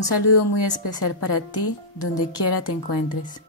Un saludo muy especial para ti donde quiera te encuentres.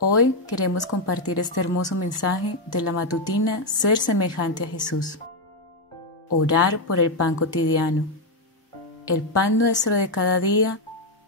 Hoy queremos compartir este hermoso mensaje de la matutina Ser semejante a Jesús. Orar por el pan cotidiano. El pan nuestro de cada día,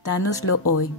dánoslo hoy.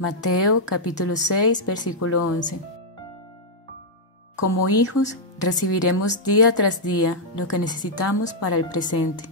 Mateo capítulo 6 versículo 11. Como hijos recibiremos día tras día lo que necesitamos para el presente.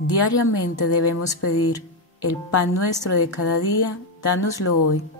Diariamente debemos pedir el pan nuestro de cada día, dánoslo hoy.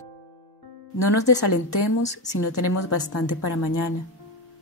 No nos desalentemos si no tenemos bastante para mañana.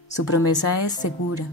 Su promesa es segura.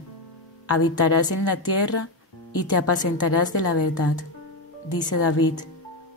Habitarás en la tierra y te apacentarás de la verdad. Dice David,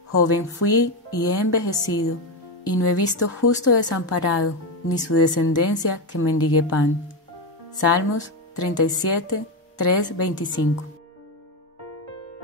joven fui y he envejecido, y no he visto justo desamparado, ni su descendencia que mendigue pan. Salmos 37, 3, 25.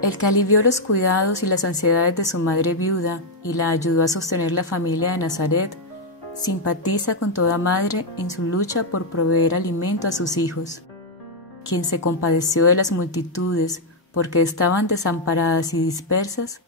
El que alivió los cuidados y las ansiedades de su madre viuda y la ayudó a sostener la familia de Nazaret, simpatiza con toda madre en su lucha por proveer alimento a sus hijos. Quien se compadeció de las multitudes porque estaban desamparadas y dispersas,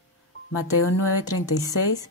Mateo 9:36,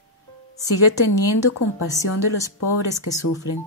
sigue teniendo compasión de los pobres que sufren.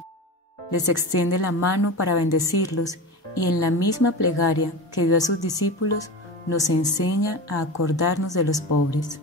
Les extiende la mano para bendecirlos y en la misma plegaria que dio a sus discípulos, nos enseña a acordarnos de los pobres.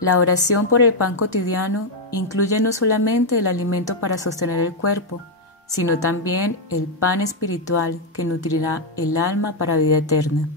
La oración por el pan cotidiano incluye no solamente el alimento para sostener el cuerpo, sino también el pan espiritual que nutrirá el alma para vida eterna.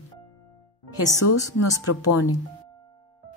Jesús nos propone,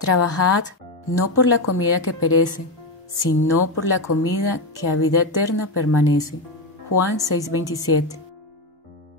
trabajad no por la comida que perece, sino por la comida que a vida eterna permanece. Juan 6:27.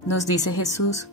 Nos dice Jesús,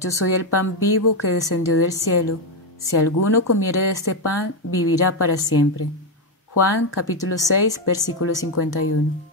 yo soy el pan vivo que descendió del cielo. Si alguno comiere de este pan, vivirá para siempre. Juan capítulo 6, versículo 51.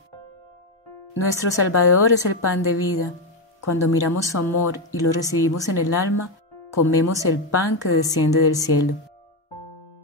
Nuestro Salvador es el pan de vida. Cuando miramos su amor y lo recibimos en el alma, comemos el pan que desciende del cielo.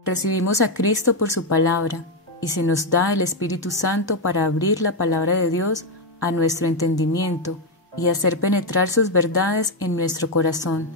Recibimos a Cristo por su palabra y se nos da el Espíritu Santo para abrir la palabra de Dios a nuestro entendimiento y hacer penetrar sus verdades en nuestro corazón.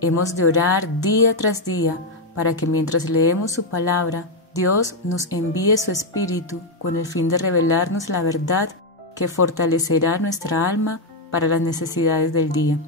Hemos de orar día tras día para que mientras leemos su palabra, Dios nos envíe su Espíritu con el fin de revelarnos la verdad que fortalecerá nuestra alma para las necesidades del día.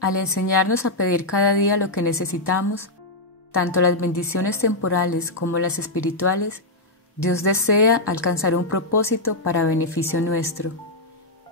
Al enseñarnos a pedir cada día lo que necesitamos, tanto las bendiciones temporales como las espirituales, Dios desea alcanzar un propósito para beneficio nuestro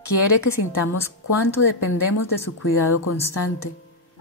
Quiere que sintamos cuánto dependemos de su cuidado constante.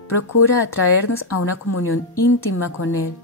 Procura atraernos a una comunión íntima con Él.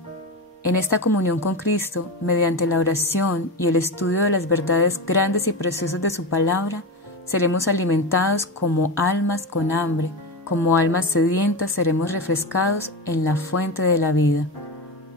En esta comunión con Cristo, mediante la oración y el estudio de las verdades grandes y preciosas de su palabra, seremos alimentados como almas con hambre, como almas sedientas seremos refrescados en la fuente de la vida.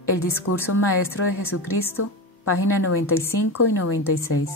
El discurso maestro de Jesucristo, página 95 y 96.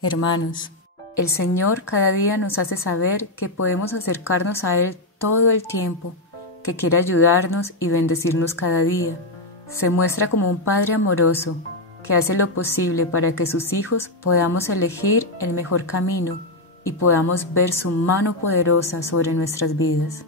Hermanos, el Señor cada día nos hace saber que podemos acercarnos a Él todo el tiempo, que quiere ayudarnos y bendecirnos cada día. Se muestra como un Padre amoroso, que hace lo posible para que sus hijos podamos elegir el mejor camino y podamos ver su mano poderosa sobre nuestras vidas.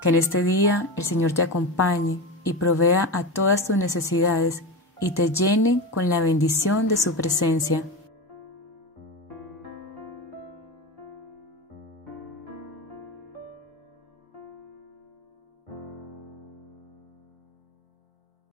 Que en este día el Señor te acompañe y provea a todas tus necesidades y te llene con la bendición de su presencia